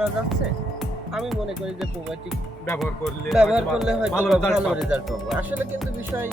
মারা যাচ্ছে আমি মনে করি যে প্রোবায়োটিক ব্যবহার করলে ব্যবহার করলে হয়তো ভালো। রেজাল্ট পাবো। আসলে কিন্তু বিষয়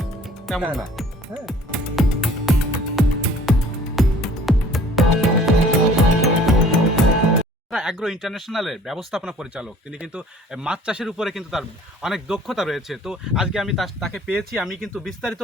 তেমন না। হ্যাঁ। অ্যাগ্রো ইন্টারন্যাশনালের ব্যবস্থাপনা পরিচালক তিনি কিন্তু মাছ চাষের উপরে কিন্তু তার অনেক দক্ষতা রয়েছে। তো আজকে আমি তাকে পেয়েছি আমি কিন্তু বিস্তারিত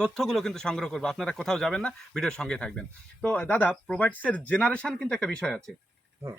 তথ্যগুলো কিন্তু সংগ্রহ করব। আপনারা কোথাও যাবেন না ভিডিওর সঙ্গে থাকবেন। তো দাদা প্রোভাইডসের জেনারেশন কিন্তু একটা বিষয় আছে।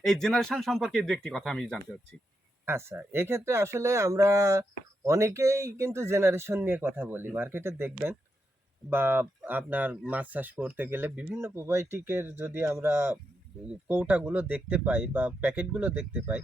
এই জেনারেশন সম্পর্কে দু একটি কথা আমি জানতে চাচ্ছি। আচ্ছা এক্ষেত্রে আসলে আমরা অনেকেই কিন্তু জেনারেশন নিয়ে কথা বলি। মার্কেটে দেখবেন বা আপনার মাছ চাষ করতে গেলে বিভিন্ন প্রোবায়োটিকের যদি আমরা কৌটাগুলো দেখতে পাই বা প্যাকেটগুলো দেখতে পাই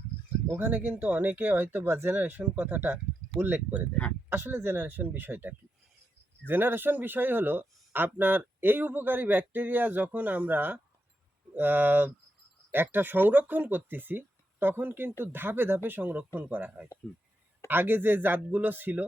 ওখানে কিন্তু অনেকে হয়তো বা জেনারেশন কথাটা উল্লেখ করে দেয়। হ্যাঁ। আসলে জেনারেশন বিষয়টা কি? জেনারেশন বিষয় হলো আপনার এই উপকারী ব্যাকটেরিয়া যখন আমরা একটা সংরক্ষণ করতেছি তখন কিন্তু ধাপে ধাপে সংরক্ষণ করা হয়। আগে যে জাতগুলো ছিল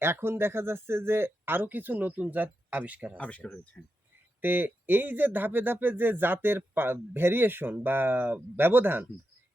এখন দেখা যাচ্ছে যে আরও কিছু নতুন জাত আবিষ্কার আবিষ্কার হয়েছে তে এই যে ধাপে ধাপে যে জাতের ভেরিয়েশন বা ব্যবধান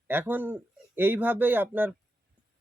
এখন এইভাবেই আপনার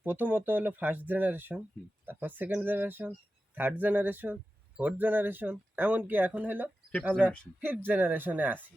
প্রথমত হলো ফার্স্ট জেনারেশন তারপর second generation third generation fourth generation এমনকি এখন হলো আমরা- ফিফথ জেনারেশনে আসি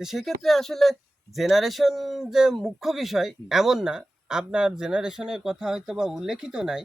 তো সেক্ষেত্রে আসলে জেনারেশন যে মুখ্য বিষয় এমন না। আপনার জেনারেশনের কথা হয়তো বা উল্লেখিত নাই।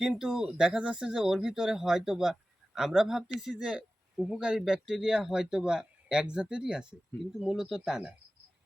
কিন্তু দেখা যাচ্ছে যে ওর ভিতরে হয়তো বা আমরা ভাবতেছি যে উপকারী ব্যাকটেরিয়া হয়তো বা এক জাতেরই আছে কিন্তু মূলত তা না।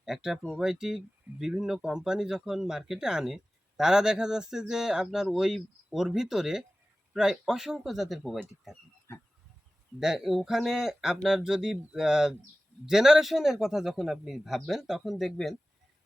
একটা প্রোবায়োটিক বিভিন্ন কোম্পানি যখন মার্কেটে আনে তারা দেখা যাচ্ছে যে আপনার ওই ওর ভিতরে প্রায় অসংখ্য জাতের প্রোবায়োটিক থাকে। হ্যাঁ। ওখানে আপনার যদি জেনারেশনের কথা যখন আপনি ভাববেন তখন দেখবেন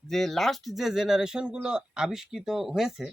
যে লাস্ট যে জেনারেশনগুলো আবিষ্কৃত হয়েছে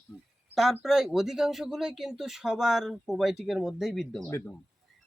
তার প্রায় অধিকাংশগুলোই কিন্তু সবার প্রোবায়োটিকের মধ্যেই বিদ্যমান।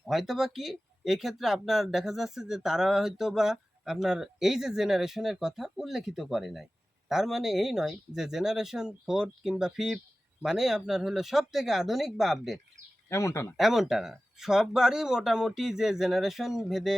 হয়তোবা কি এক্ষেত্রে আপনার দেখা যাচ্ছে যে তারা হয়তো বা আপনার এই যে জেনারেশনের কথা উল্লেখিত করে নাই। তার মানে এই নয় যে জেনারেশন ফোর্থ কিংবা ফিফথ মানে আপনার হলো সব থেকে আধুনিক বা আপডেট এমনটা না। এমনটা না। সববারই মোটামুটি যে জেনারেশন ভেদে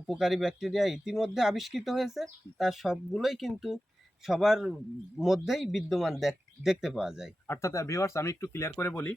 উপকারী ব্যাকটেরিয়া ইতিমধ্যে আবিষ্কৃত হয়েছে, তার সবগুলোই কিন্তু সবার মধ্যেই বিদ্যমান দেখ- দেখতে পাওয়া যায়। অর্থাৎ ভিউয়ার্স আমি একটু ক্লিয়ার করে বলি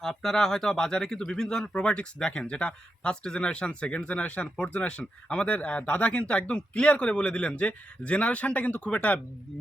আপনারা হয়তো বাজারে কিন্তু বিভিন্ন ধরনের প্রোবায়োটিক্স দেখেন যেটা first generation second generation fourth generation আমাদের দাদা কিন্তু একদম ক্লিয়ার করে বলে দিলেন যে জেনারেশনটা কিন্তু খুব একটা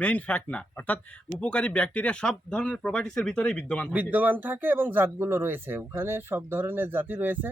মেইন ফ্যাক্ট না। অর্থাৎ উপকারী ব্যাকটেরিয়া সব ধরনের প্রোবায়োটিক্সের ভিতরেই বিদ্যমান বিদ্যমান থাকে এবং জাতগুলো রয়েছে। ওখানে সব ধরনের জাতি রয়েছে।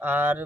আর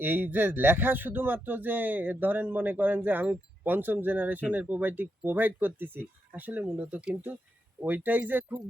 এই যে লেখা শুধুমাত্র যে ধরেন মনে করেন যে আমি পঞ্চম জেনারেশনের প্রোবায়োটিক প্রোভাইড করতেছি আসলে মূলত কিন্তু ওইটাই যে খুব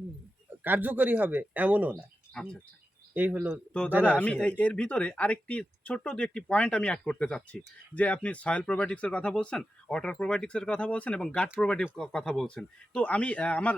কার্যকরী হবে এমনও না আচ্ছা আচ্ছা। এই হলো তো দাদা আমি এর ভিতরে আরেকটি ছোট্ট দু একটি পয়েন্ট আমি অ্যাড করতে চাচ্ছি। যে আপনি সয়েল প্রোবায়োটিক্সের কথা বলছেন ওয়াটার প্রোবায়োটিক্সের কথা বলছেন এবং গাট প্রোবায়োটিক কথা বলছেন। তো আমি আমার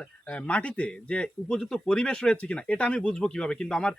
মাটিতে যে উপযুক্ত পরিবেশ রয়েছে কিনা এটা আমি বুঝব কীভাবে? কিন্তু আমার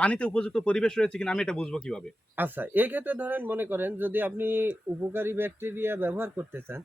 পানিতে উপযুক্ত পরিবেশ রয়েছে কিনা আমি এটা বুঝব কীভাবে? আচ্ছা এক্ষেত্রে ধরেন মনে করেন যদি আপনি উপকারী ব্যাকটেরিয়া ব্যবহার করতে চান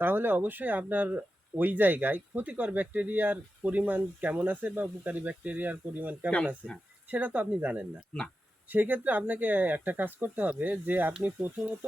তাহলে অবশ্যই আপনার ওই জায়গায় ক্ষতিকর ব্যাকটেরিয়ার পরিমাণ কেমন আছে বা উপকারী ব্যাকটেরিয়ার পরিমাণ কেমন কেমন? আছে? হ্যাঁ। সেটা তো আপনি জানেন না। না। সেই ক্ষেত্রে আপনাকে একটা কাজ করতে হবে যে আপনি প্রথমত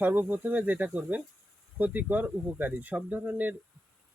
সর্বপ্রথমে যেটা করবেন ক্ষতিকর উপকারী সব ধরনের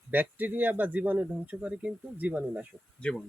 ব্যাকটেরিয়া বা জীবাণু ধ্বংস করে কিন্তু জীবাণুনাশক। জীবন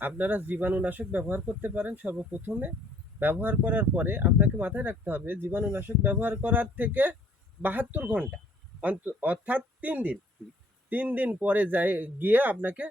আপনারা জীবাণুনাশক ব্যবহার করতে পারেন সর্বপ্রথমে। ব্যবহার করার পরে আপনাকে মাথায় রাখতে হবে জীবাণুনাশক ব্যবহার করার থেকে বাহাত্তর ঘণ্টা অর্থাৎ তিন দিন। তিন দিন পরে যায় গিয়ে আপনাকে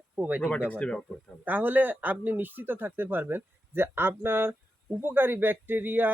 হবে। তাহলে আপনি নিশ্চিত থাকতে পারবেন যে আপনার উপকারী ব্যাকটেরিয়া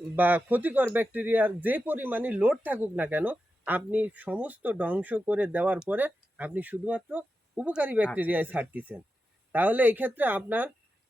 বা ক্ষতিকর ব্যাকটেরিয়ার যে পরিমাণে লোড থাকুক না কেন আপনি সমস্ত ধ্বংস করে দেওয়ার পরে আপনি শুধুমাত্র উপকারী ব্যাকটেরিয়ায় আচ্ছা। ছাড়তেছেন তাহলে এই ক্ষেত্রে আপনার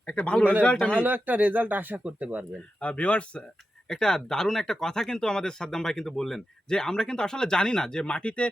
একটা ভালো মানে রেজাল্ট ভালো একটা রেজাল্ট আশা করতে পারবেন ভিউয়ার্স একটা দারুণ একটা কথা কিন্তু আমাদের সাদ্দাম ভাই কিন্তু বললেন যে আমরা কিন্তু আসলে জানি না যে মাটিতে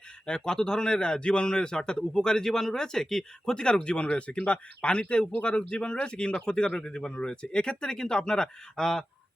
কত ধরনের জীবাণু রয়েছে অর্থাৎ উপকারী জীবাণু রয়েছে কি ক্ষতিকারক জীবাণু রয়েছে কিংবা পানিতে উপকারক জীবাণু রয়েছে কিংবা ক্ষতিকারক জীবাণু রয়েছে। এক্ষেত্রে কিন্তু আপনারা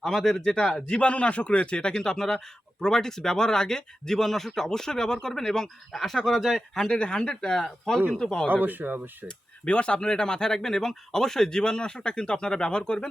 আমাদের যেটা জীবাণুনাশক রয়েছে এটা কিন্তু আপনারা প্রোবায়োটিক্স ব্যবহারের আগে জীবাণুনাশকটা অবশ্যই ব্যবহার করবেন এবং আশা করা যায় হান্ড্রেড হান্ড্রেড ফল কিন্তু পাওয়া যাবে। অবশ্যই অবশ্যই। ভিউয়ার্স আপনারা এটা মাথায় রাখবেন এবং অবশ্যই জীবাণুনাশকটা কিন্তু আপনারা ব্যবহার করবেন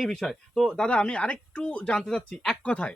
এই বিষয়। তো দাদা, আমি আরেকটু জানতে চাচ্ছি, এক কথায়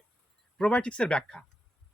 প্রোবায়োটিক্সের ব্যাখ্যা।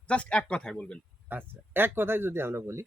জাস্ট এক কথায় বলবেন। আচ্ছা এক কথায় যদি আমরা বলি,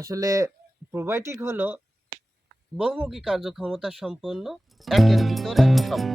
আসলে প্রোবায়োটিক হলো বহুমুখী কার্যক্ষমতা সম্পন্ন একের ভিতরে কলিন